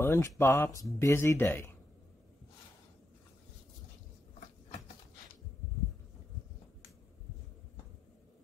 SpongeBob's busy day.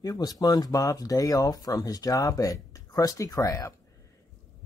It was SpongeBob's day off from his job at Krusty Krab.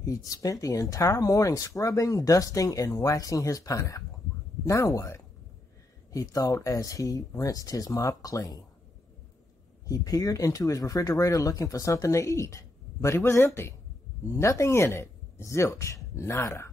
He'd spent the entire morning scrubbing, dusting, and waxing his pineapple. Now what? He thought as he rinsed his mop clean. He peered into his refrigerator looking for something to eat, but it was empty. Nothing in it. Zilch. Nada.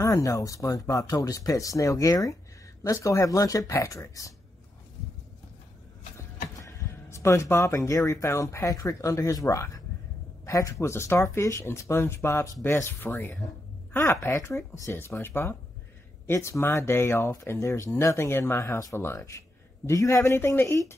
I know, SpongeBob told his pet snail Gary. Let's go have lunch at Patrick's. SpongeBob and Gary found Patrick under his rock. Patrick was a starfish and SpongeBob's best friend. Hi, Patrick, said SpongeBob. It's my day off and there's nothing in my house for lunch. Do you have anything to eat?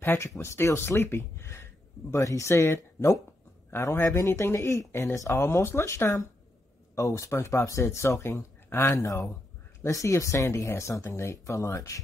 Patrick was still sleepy, but he said, Nope, I don't have anything to eat and it's almost lunchtime. Oh, SpongeBob said, sulking. I know. Let's see if Sandy has something to eat for lunch.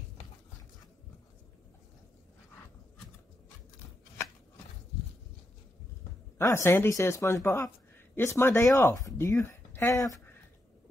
Hi, Sandy, said SpongeBob. It's my day off. Do you have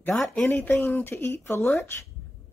got anything to eat for lunch?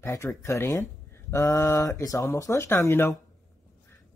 Patrick cut in. Uh, it's almost lunchtime, you know.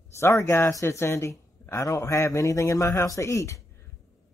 Sorry, guys, said Sandy. I don't have anything in my house to eat.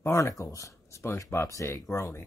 Barnacles, SpongeBob said, groaning.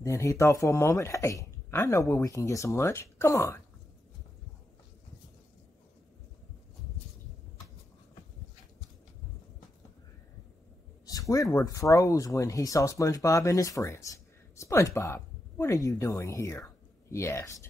Then he thought for a moment, hey, I know where we can get some lunch. Come on. Squidward froze when he saw SpongeBob and his friends. SpongeBob, what are you doing here? he asked.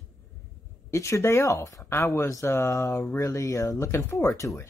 It's your day off. I was uh, really uh, looking forward to it.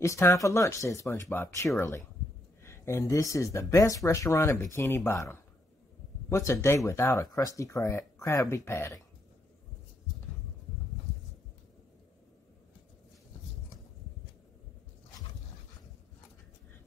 It's time for lunch, said SpongeBob cheerily. And this is the best restaurant in Bikini Bottom. What's a day without a crusty Krabby Patty?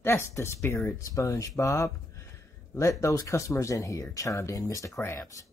That's the spirit, SpongeBob. Let those customers in here, chimed in Mr. Krabs.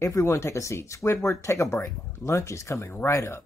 Everyone take a seat. Squidward, take a break. Lunch is coming right up.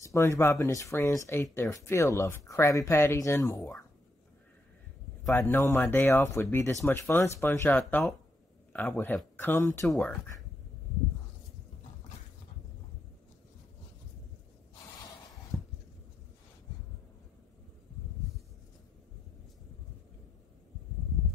SpongeBob and his friends ate their fill of Krabby Patties and more. If I'd known my day off would be this much fun, SpongeBob thought, I would have come to work.